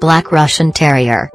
Black Russian Terrier.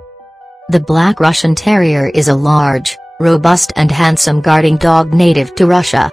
The Black Russian Terrier is a large, robust and handsome guarding dog native to Russia.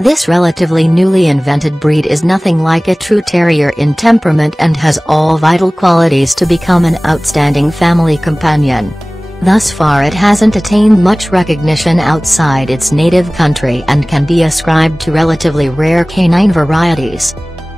This relatively newly invented breed is nothing like a true terrier in temperament and has all vital qualities to become an outstanding family companion. Thus far it hasn't attained much recognition outside its native country and can be ascribed to relatively rare canine varieties.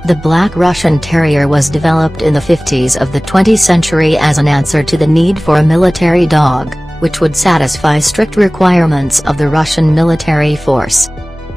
The Black Russian Terrier was developed in the 50s of the 20th century as an answer to the need for a military dog, which would satisfy strict requirements of the Russian military force.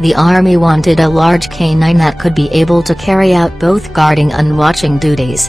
The army wanted a large canine that could be able to carry out both guarding and watching duties.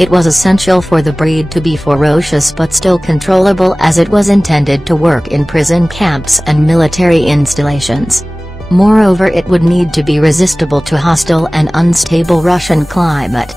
It was essential for the breed to be ferocious but still controllable as it was intended to work in prison camps and military installations. Moreover it would need to be resistible to hostile and unstable Russian climate.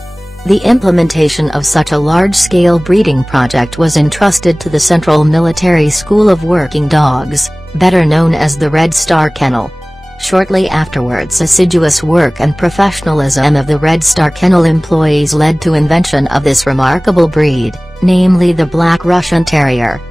The implementation of such a large-scale breeding project was entrusted to the Central Military School of Working Dogs, better known as the Red Star Kennel. Shortly afterwards assiduous work and professionalism of the Red Star Kennel employees led to invention of this remarkable breed, namely the Black Russian Terrier.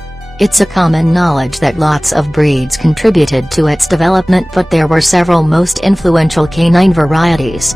It's a common knowledge that lots of breeds contributed to its development but there were several most influential canine varieties.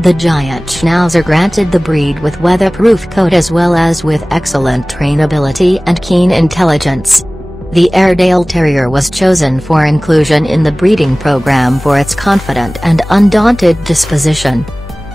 The giant Schnauzer granted the breed with weatherproof coat as well as with excellent trainability and keen intelligence. The Airedale Terrier was chosen for inclusion in the breeding program for its confident and undaunted disposition.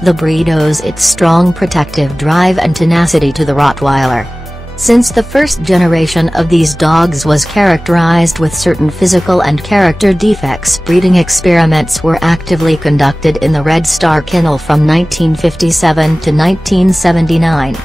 The breed owes its strong protective drive and tenacity to the Rottweiler. Since the first generation of these dogs was characterized with certain physical and character defects breeding experiments were actively conducted in the Red Star Kennel from 1957 to 1979.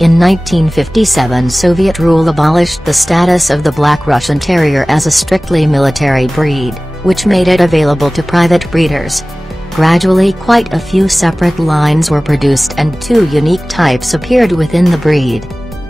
In 1957 Soviet rule abolished the status of the Black Russian Terrier as a strictly military breed, which made it available to private breeders. Gradually quite a few separate lines were produced and two unique types appeared within the breed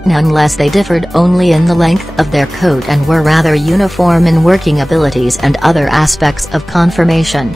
nonetheless they differed only in the length of their coat and were rather uniform in working abilities and other aspects of conformation.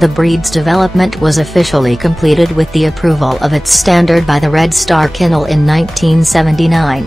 The breed's development was officially completed with the approval of its standard by the Red Star Kennel in 1979.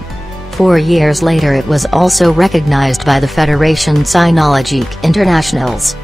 Four years later it was also recognized by the Fédération Cynologique Internationales.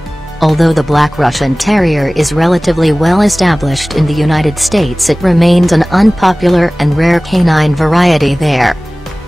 Although the Black Russian Terrier is relatively well established in the United States it remains an unpopular and rare canine variety there.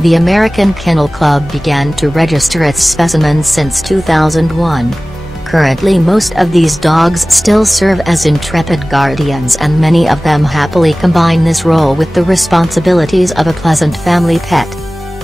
The American Kennel Club began to register its specimens since 2001. Currently most of these dogs still serve as intrepid guardians and many of them happily combine this role with the responsibilities of a pleasant family pet.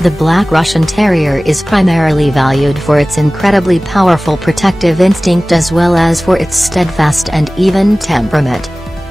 The Black Russian Terrier is primarily valued for its incredibly powerful protective instinct as well as for its steadfast and even temperament.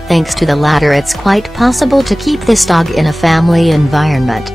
Thanks to the latter it's quite possible to keep this dog in a family environment.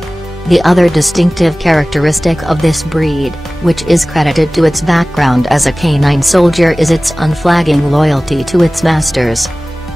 The other distinctive characteristic of this breed, which is credited to its background as a canine soldier is its unflagging loyalty to its masters.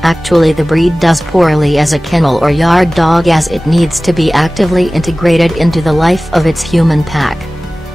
Actually the breed does poorly as a kennel or yard dog as it needs to be actively integrated into the life of its human pack.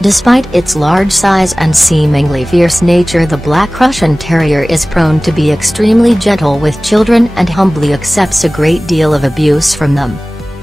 Despite its large size and seemingly fierce nature the Black Russian Terrier is prone to be extremely gentle with children and humbly accepts a great deal of abuse from them.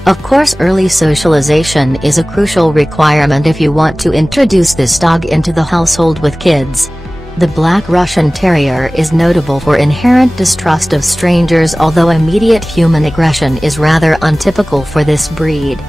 Of course early socialization is a crucial requirement if you want to introduce this dog into the household with kids. The Black Russian Terrier is notable for inherent distrust of strangers although immediate human aggression is rather untypical for this breed.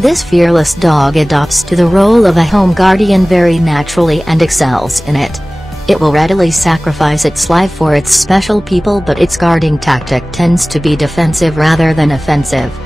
This fearless dog adopts to the role of a home guardian very naturally and excels in it. It will readily sacrifice its life for its special people but its guarding tactic tends to be defensive rather than offensive.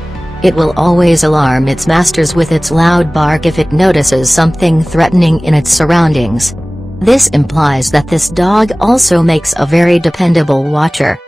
It will always alarm its masters with its loud bark if it notices something threatening in its surroundings. This implies that this dog also makes a very dependable watcher.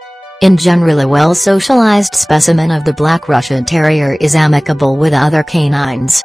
In general a well-socialized specimen of the Black Russian Terrier is amicable with other canines.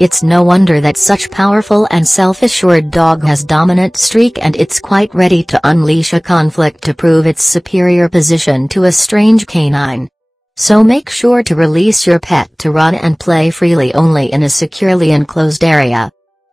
It's no wonder that such powerful and self-assured dog has dominant streak and it's quite ready to unleash a conflict to prove its superior position to a strange canine. So make sure to release your pet to run and play freely only in a securely enclosed area.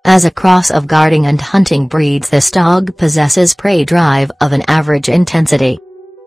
As a cross of guarding and hunting breeds this dog possesses prey drive of an average intensity.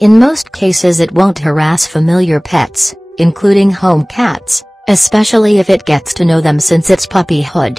In most cases it won't harass familiar pets, including home cats, especially if it gets to know them since its puppyhood.